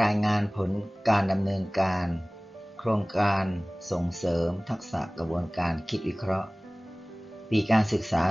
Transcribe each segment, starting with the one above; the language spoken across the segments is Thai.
รายงานผลการดำเนินการ โครงการส่งเสริมทักษะกระบวนการคิดวิเคราะห์ ปีการศึกษา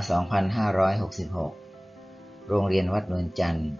2566 โรงเรียนวัดนวลจันทร์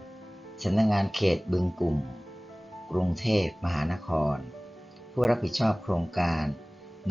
สำนักงานเขตบึงกลุ่ม กรุงเทพมหานคร ผู้รับผิดชอบโครงการ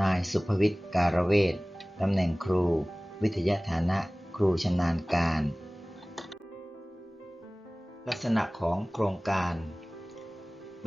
นายสุภวิทย์การเวศตำแหน่งครู วิทยาฐานะครูชำนาญการ ลักษณะของโครงการ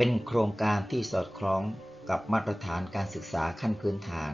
เป็นโครงการที่สอดคล้องกับมาตรฐานการศึกษาขั้นพื้นฐาน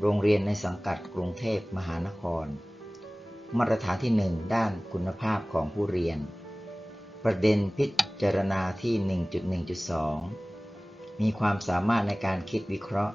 โรงเรียนในสังกัดกรุงเทพมหานคร มาตรฐานที่ 1 ด้านคุณภาพของผู้เรียน ประเด็นพิจารณาที่ 1.1.2 มีความสามารถในการคิดวิเคราะห์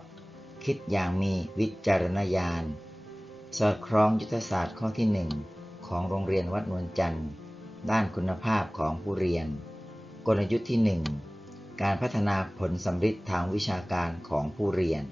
คิดอย่างมีวิจารณญาณ สอดคล้องยุทธศาสตร์ข้อที่ 1 ของโรงเรียนวัดนวลจันทร์ ด้านคุณภาพของผู้เรียน กลยุทธ์ที่ 1 การพัฒนาผลสำฤทธิ์ทางวิชาการของผู้เรียน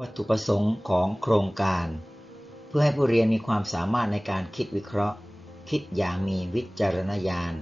วัตถุประสงค์ของโครงการ เพื่อให้ผู้เรียนมีความสามารถในการคิดวิเคราะห์ คิดอย่างมีวิจารณญาณ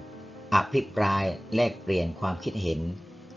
อภิปรายแลกเปลี่ยนความคิดเห็น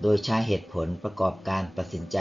โดยใช้เหตุผลประกอบการตัดสินใจ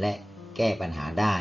และแก้ปัญหาได้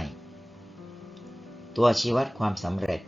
ตัวชี้วัดความสำเร็จ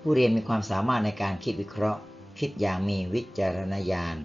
ผู้เรียนมีความสามารถในการคิดวิเคราะห์ คิดอย่างมีวิจารณญาณ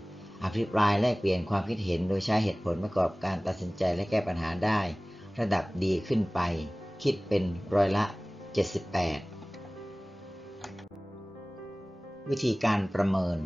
อภิปรายแลกเปลี่ยนความคิดเห็นโดยใช้เหตุผลประกอบการตัดสินใจและแก้ปัญหาได้ ระดับดีขึ้นไป คิดเป็นร้อยละ 78 วิธีการประเมิน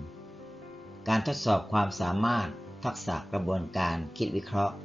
การทดสอบความสามารถทักษะกระบวนการคิดวิเคราะห์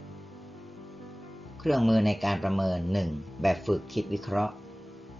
เครื่องมือในการประเมิน 1. แบบฝึกคิดวิเคราะห์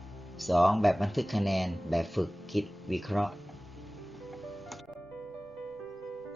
2. แบบบันทึกคะแนน แบบฝึกคิดวิเคราะห์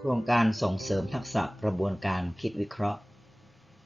โครงการส่งเสริมทักษะกระบวนการคิดวิเคราะห์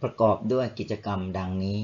ประกอบด้วยกิจกรรมดังนี้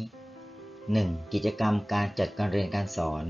1. กิจกรรมการจัดการเรียนการสอน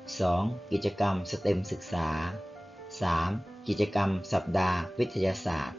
2. กิจกรรมสเต็มศึกษา 3. กิจกรรมสัปดาห์วิทยาศาสตร์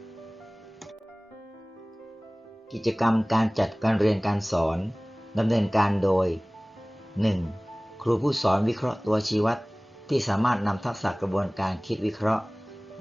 กิจกรรมการจัดการเรียนการสอนดำเนินการโดย 1. ครูผู้สอนวิเคราะห์ตัวชี้วัดที่สามารถนำทักษะกระบวนการคิดวิเคราะห์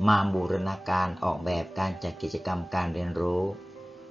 มาบูรณาการออกแบบการจัดกิจกรรมการเรียนรู้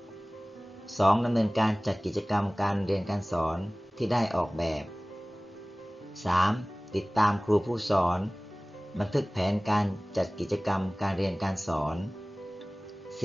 2. ดำเนินการจัดกิจกรรมการเรียนการสอนที่ได้ออกแบบ 3. ติดตามครูผู้สอน บันทึกแผนการจัดกิจกรรมการเรียนการสอน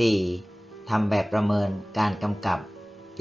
4. ทำแบบประเมินการกำกับ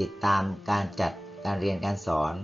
ติดตามการจัดการเรียนการสอน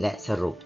และสรุป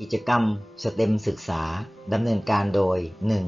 กิจกรรมสเต็มศึกษาดำเนินการโดย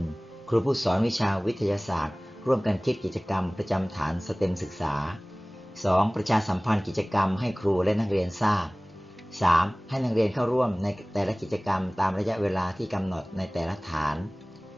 1. ครูผู้สอนวิชาวิทยาศาสตร์ ร่วมกันคิดกิจกรรมประจำฐานสเต็มศึกษา 2. ประชาสัมพันธ์กิจกรรมให้ครูและนักเรียนทราบ 3. ให้นักเรียนเข้าร่วมในแต่ละกิจกรรมตามระยะเวลาที่กำหนดในแต่ละฐาน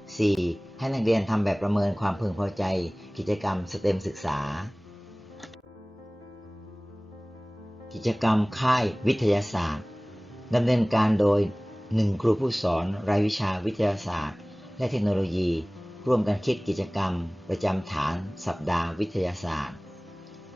4. ให้นักเรียนทำแบบประเมินความพึงพอใจ กิจกรรมสเต็มศึกษา กิจกรรมค่ายวิทยาศาสตร์ดำเนินการโดย 1. ครูผู้สอนรายวิชาวิทยาศาสตร์ และเทคโนโลยี ร่วมกันคิดกิจกรรม ประจำฐาน สัปดาห์วิทยาศาสตร์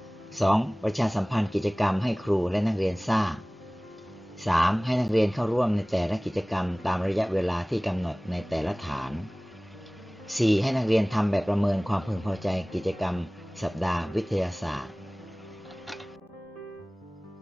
2. ประชาสัมพันธ์กิจกรรมให้ครูและนักเรียนทราบ 3. ให้นักเรียนเข้าร่วมในแต่ละกิจกรรม ตามระยะเวลาที่กำหนดในแต่ละฐาน 4. ให้นักเรียนทำแบบประเมินความพึงพอใจกิจกรรม สัปดาห์วิทยาศาสตร์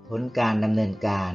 ผลการดำเนินการ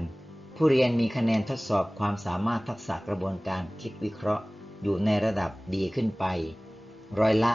ผู้เรียนมีคะแนนทดสอบความสามารถทักษะกระบวนการคิดวิเคราะห์ อยู่ในระดับดีขึ้นไป ร้อยละ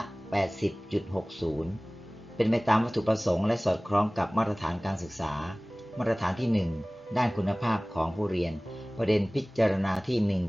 80.60 เป็นไปตามวัตถุประสงค์และสอดคล้องกับมาตรฐานการศึกษา มาตรฐานที่ 1 ด้านคุณภาพของผู้เรียน ประเด็นพิจารณาที่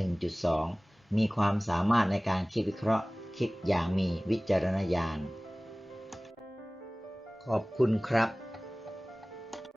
1.1.2 มีความสามารถในการคิดวิเคราะห์ คิดอย่างมีวิจารณญาณ ขอบคุณครับ